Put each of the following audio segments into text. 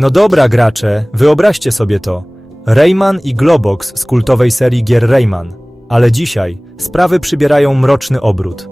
No dobra, gracze, wyobraźcie sobie to. Rayman i Globox z kultowej serii gier Rayman. Ale dzisiaj sprawy przybierają mroczny obrót.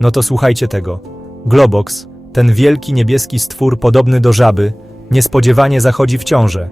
No to słuchajcie tego. Globox, ten wielki niebieski stwór podobny do żaby, niespodziewanie zachodzi w ciążę.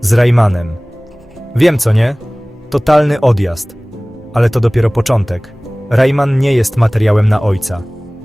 Z Raymanem. Wiem co nie? Totalny odjazd. Ale to dopiero początek. Rayman nie jest materiałem na ojca.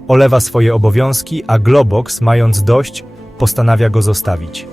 Olewa swoje obowiązki, a Globox, mając dość, postanawia go zostawić.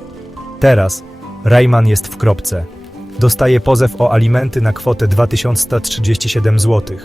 Teraz Rayman jest w kropce. Dostaje pozew o alimenty na kwotę 2137 zł.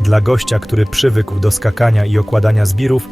Dla gościa, który przywykł do skakania i okładania zbirów,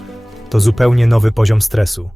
to zupełnie nowy poziom stresu.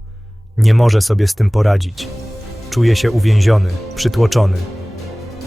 Nie może sobie z tym poradzić. Czuje się uwięziony, przytłoczony.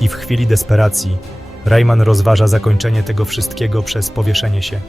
I w chwili desperacji Rayman rozważa zakończenie tego wszystkiego przez powieszenie się.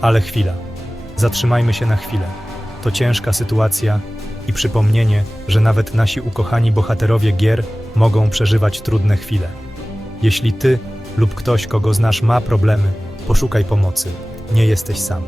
Ale chwila. Zatrzymajmy się na chwilę. To ciężka sytuacja i przypomnienie, że nawet nasi ukochani bohaterowie gier mogą przeżywać trudne chwile. Jeśli ty lub ktoś, kogo znasz, ma problemy, poszukaj pomocy. Nie jesteś sam.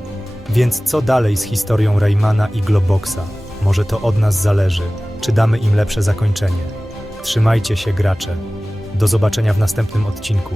Więc co dalej z historią Raymana i Globoxa? Może to od nas zależy, czy damy im lepsze zakończenie. Trzymajcie się, gracze. Do zobaczenia w następnym odcinku.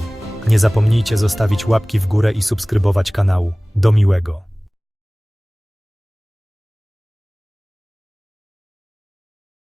Nie zapomnijcie zostawić łapki w górę i subskrybować kanału. Do miłego.